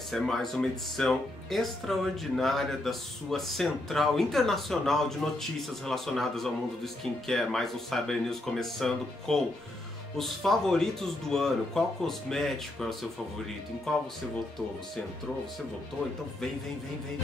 Essa é mais uma edição extraordinária da sua central internacional de notícias relacionadas ao mundo do skincare. Mais um Cyber News começando com os favoritos do ano. Qual cosmético é o seu favorito? Em qual você votou? Você entrou? Você votou? Então vem, vem, vem, vem.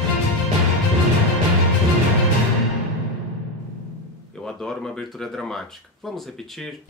Eu adoro uma abertura dramática. Vamos repetir?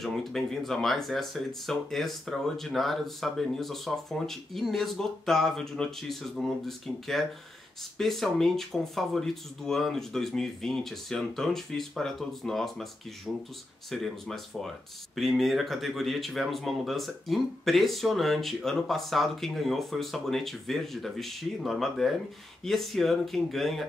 Sejam muito bem-vindos a mais essa edição extraordinária do Saber News, a sua fonte inesgotável de notícias do mundo do skincare especialmente com favoritos do ano de 2020, esse ano tão difícil para todos nós, mas que juntos seremos mais fortes. Primeira categoria, tivemos uma mudança impressionante. Ano passado quem ganhou foi o sabonete verde da Vichy, Norma Derme, e esse ano quem ganha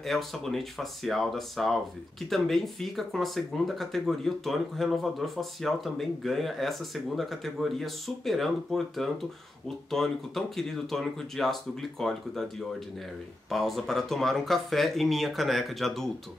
é o sabonete facial da Salve, que também fica com a segunda categoria, o tônico renovador facial também ganha essa segunda categoria, superando, portanto, o tônico, tão querido tônico de ácido glicólico da The Ordinary. Pausa para tomar um café em minha caneca de adulto.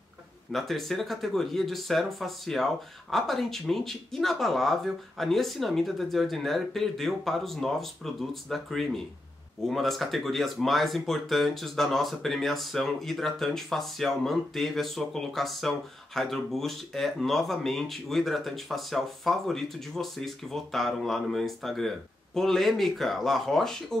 Na terceira categoria de sérum facial, aparentemente inabalável, a niacinamida da The Ordinary perdeu para os novos produtos da Creamy. Uma das categorias mais importantes da nossa premiação, hidratante facial, manteve a sua colocação. Hydro Boost é novamente o hidratante facial favorito de vocês que votaram lá no meu Instagram. Polêmica, La Roche ou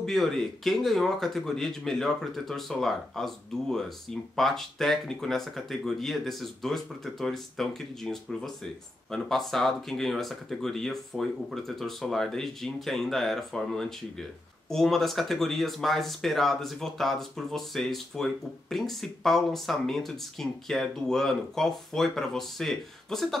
Bioré? Quem ganhou a categoria de melhor protetor solar? As duas. Empate técnico nessa categoria desses dois protetores tão queridinhos por vocês. Ano passado, quem ganhou essa categoria foi o protetor solar da Esdin, que ainda era fórmula antiga. Uma das categorias mais esperadas e votadas por vocês foi o principal lançamento de skincare do ano. Qual foi para você? Você está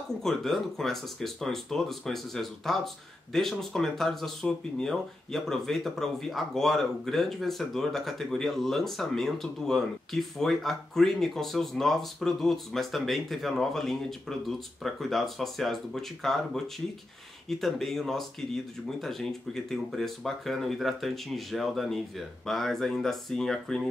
concordando com essas questões todas, com esses resultados? Deixa nos comentários a sua opinião e aproveita para ouvir agora o grande vencedor da categoria lançamento do ano, que foi a Creamy com seus novos produtos, mas também teve a nova linha de produtos para cuidados faciais do Boticário, Boutique, e também o nosso querido de muita gente, porque tem um preço bacana, o hidratante em gel da Nivea. Mas ainda assim a Creamy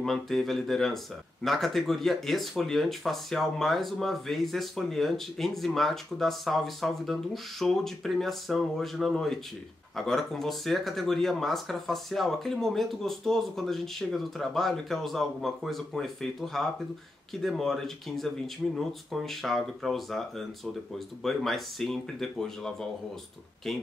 manteve a liderança. Na categoria esfoliante facial, mais uma vez esfoliante enzimático da Salve, Salve dando um show de premiação hoje na noite. Agora com você a categoria máscara facial, aquele momento gostoso quando a gente chega do trabalho e quer usar alguma coisa com efeito rápido que demora de 15 a 20 minutos com enxágue para usar antes ou depois do banho, mas sempre depois de lavar o rosto. Quem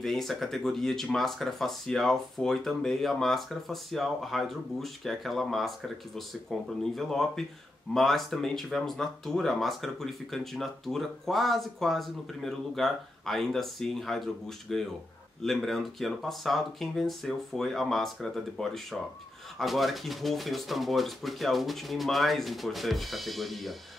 vence a categoria de máscara facial foi também a máscara facial Hydro Boost, que é aquela máscara que você compra no envelope, mas também tivemos Natura, a máscara purificante de Natura, quase quase no primeiro lugar, ainda assim Hydro Boost ganhou. Lembrando que ano passado quem venceu foi a máscara da The Body Shop. Agora que rufem os tambores, porque a última e mais importante categoria.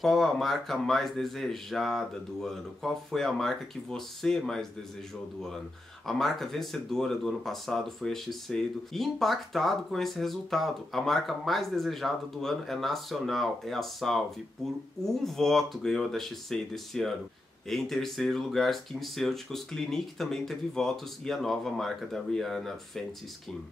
Qual a marca mais desejada do ano? Qual foi a marca que você mais desejou do ano? A marca vencedora do ano passado foi a Shiseido e impactado com esse resultado. A marca mais desejada do ano é nacional, é a Salve. Por um voto ganhou da Shiseido esse ano. Em terceiro lugar, SkinCeuticals Clinique também teve votos e a nova marca da Rihanna, Fenty Skin.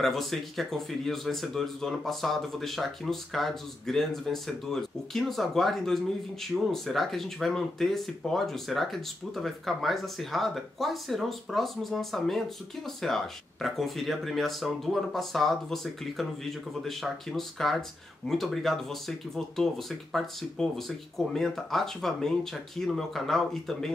Para você que quer conferir os vencedores do ano passado, eu vou deixar aqui nos cards os grandes vencedores. O que nos aguarda em 2021? Será que a gente vai manter esse pódio? Será que a disputa vai ficar mais acirrada? Quais serão os próximos lançamentos? O que você acha? Para conferir a premiação do ano passado, você clica no vídeo que eu vou deixar aqui nos cards. Muito obrigado você que votou, você que participou, você que comenta ativamente aqui no meu canal e também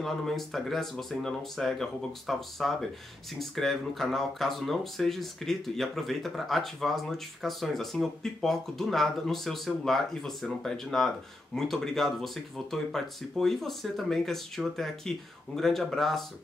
lá no meu Instagram, se você ainda não segue, arroba Gustavo Saber, se inscreve no canal caso não seja inscrito e aproveita para ativar as notificações. Assim eu pipoco do nada no seu celular e você não perde nada. Muito obrigado você que votou e participou e você também que assistiu até aqui. Um grande abraço.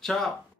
Tchau!